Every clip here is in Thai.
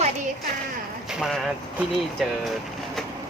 วัสดีค่ะ มาที่นี่เจอ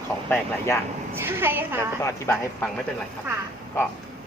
ของแปลกหลายอย่าง ใช่ค่ะแล้วก็ต้องอธิบายให้ฟังไม่เป็นไรครับ ค่ะ ก็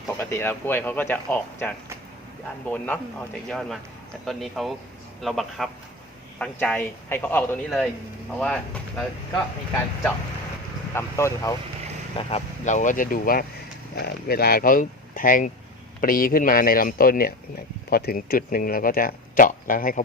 ปกติแล้วกล้วยเขาก็จะออกจากด้านบนเนาะ อืม ออกจากยอดมา แต่ต้นนี้เขาเราบังคับตั้งใจให้เขาออกตรงนี้เลย เพราะว่าเราก็มีการเจาะลำต้นเขานะครับ เราก็จะดูว่าเอ่อเวลาเขาแทงปลีขึ้นมาในลำต้นเนี่ย พอถึงจุดหนึ่งเราก็จะเจาะแล้วให้เขา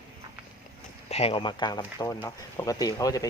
แทงออกมากลางลำต้นเนาะปกติเขาจะไป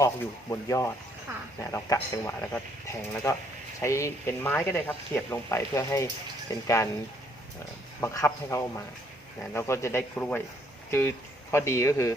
ออกอยู่บนยอดค่ะนะเรากะจังหวะแล้วก็แทงแล้วก็ใช้เป็นไม้ก็ได้ครับเสียบลงไปเพื่อให้เป็นการเอ่อบังคับให้เขาออกมานะแล้วก็จะได้กล้วย คือข้อดีก็คือ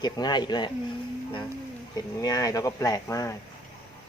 เก็บง่ายอีกแหละอืมนะเห็นง่ายแล้วก็แปลกมาก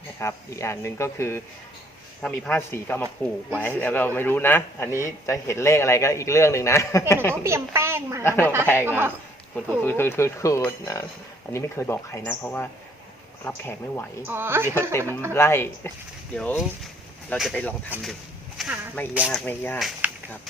นะครับ อีกอันหนึ่งก็คือ ถ้ามีผ้าสีก็เอามาผูกไว้ แล้วก็ไม่รู้นะ อันนี้จะเห็นเลขอะไรก็อีกเรื่องหนึ่งนะเดี๋ยวหนูต้องเตรียมแป้งมาแล้วนะคะแป้งเอามามา ขูดขูดขูดขูดขูดขูดนะอันนี้ไม่เคยบอกใครนะ เพราะว่ารับแขกไม่ไหวอ๋อ เดี๋ยวเต็มไร่ เดี๋ยวเราจะไปลองทำดู ค่ะ ไม่ยากไม่ยากครับ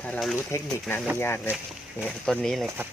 ถ้าเรารู้เทคนิคนะไม่ยากเลยเนี่ยต้นนี้เลยครับ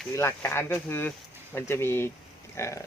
คือหลักการก็คือมันจะมีเอ่อ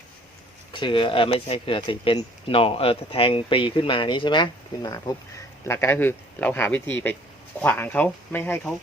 เครือเออไม่ใช่เครือสิเป็นหน่อเออแทงปลีขึ้นมานี้ใช่ไหมขึ้นมาปุ๊บ หลักการคือเราหาวิธีไปขวางเขาไม่ให้เขา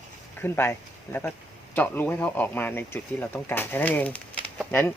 ขึ้นไป แล้วก็เจาะรูให้เขาออกมาในจุดที่เราต้องการแค่นั้นเองนั้น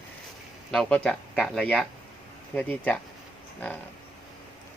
เราก็จะกะระยะเพื่อที่จะ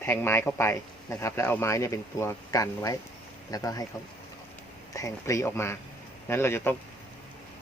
แทงไม้เข้าไปนะครับ แล้วเอาไม้เนี่ยเป็นตัวกันไว้ แล้วก็ให้เขาแทงปลีออกมานั้นเราจะต้อง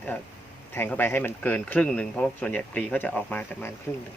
อแทงเข้าไปให้มันเกินครึ่งหนึ่งเพราะว่าส่วนใหญ่ปลีเขาจะออกมาประมาณครึ่งหนึ่ง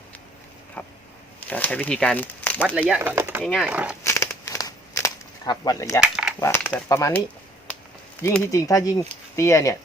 ครับก็ใช้วิธีการวัดระยะก่อนง่ายๆ ครับวัดระยะว่าจะประมาณนี้ ยิ่งที่จริงถ้ายิ่งเตี้ยเนี่ย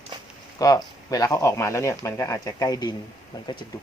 ก็เวลาเขาออกมาแล้วเนี่ย มันก็อาจจะใกล้ดิน มันก็จะดุ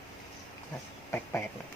แปลกๆหน่อย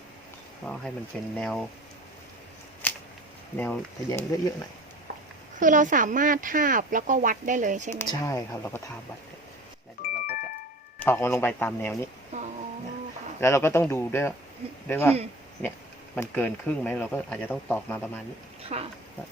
ก็ให้มันเป็นแนว แนวทะแยงเยอะๆหน่อยคือเราสามารถทาบแล้วก็วัดได้เลยใช่ไหมใช่ครับเราก็ทาบวัดเลยแล้วเดี๋ยวเราก็จะออกมาลงไปตามแนวนี้อ๋อค่ะแล้วเราก็ต้องดูด้วยด้วยว่าอืมมันเกินครึ่งไหมเราก็อาจจะต้องตอกมาประมาณนี้ค่ะนะ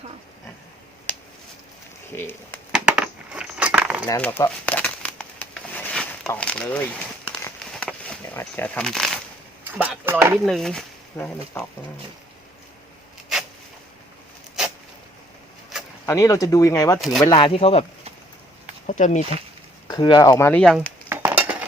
ครับค่ะ โอเคเสร็จแล้วเราก็จะตอกเลย เดี๋ยวอาจจะทำบากรอยนิดนึงเพื่อให้มันตอกง่ายอันนี้เราจะดูยังไงว่าถึงเวลาที่เขาแบบเขาจะมีเครือออกมาหรือยัง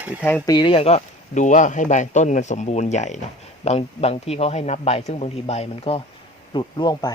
หรือแทงปีหรือยังก็ดูว่าให้ใบต้นมันสมบูรณ์ใหญ่เนาะบางบางที่เขาให้นับใบ ซึ่งบางทีใบมันก็หลุดร่วงไป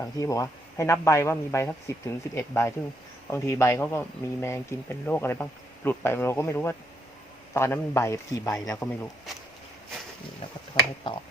บางที่บอกว่าให้นับใบว่ามีใบสักสิบถึงสิบเอ็ดใบซึ่งบางทีใบเขาก็มีแมงกินเป็นโรคอะไรบ้าง หลุดไปเราก็ไม่รู้ว่า ตอนนั้นมันใบกี่ใบแล้วก็ไม่รู้นี่แล้วก็ค่อยๆตอก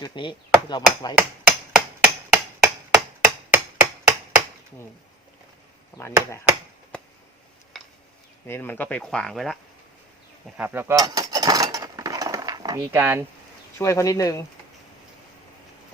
จุดนี้ที่เรามาร์กไว้ ประมาณนี้แหละครับ นี่มันก็ไปขวางไว้ละนะครับ แล้วก็ มีการช่วยเขานิดนึง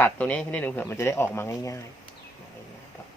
ตัดตัวนี้ให้นิดนึงเผื่อมันจะได้ออกมาง่ายๆง่ายๆครับ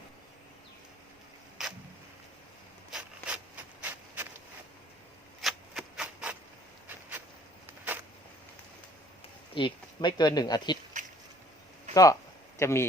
อีกไม่เกินหนึ่งอาทิตย์ ก็จะมี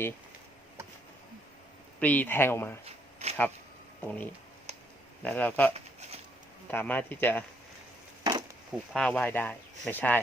ปลีแทงออกมาครับ ตรงนี้ แล้วเราก็สามารถที่จะผูกผ้าไหว้ได้ ไม่ใช่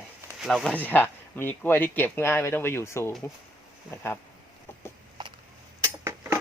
เราก็จะมีกล้วยที่เก็บง่ายไม่ต้องไปอยู่สูงนะครับ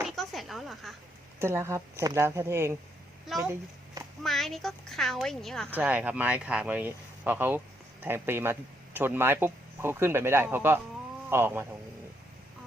นี่ก็เสร็จแล้วเหรอคะเสร็จแล้วครับ เสร็จแล้วแค่นี้เองแล้วไม่ได้ไม้นี่ก็คาไว้อย่างนี้เหรอคะใช่ครับไม้ขาดมาอย่างนี้ พอเขาแทงปลีมาชนไม้ปุ๊บเขาขึ้นไปไม่ได้เขาก็ออกมาตรงนี้อ๋อ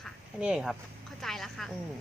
ค่ะแค่นี้เองครับ เข้าใจแล้วค่ะอืม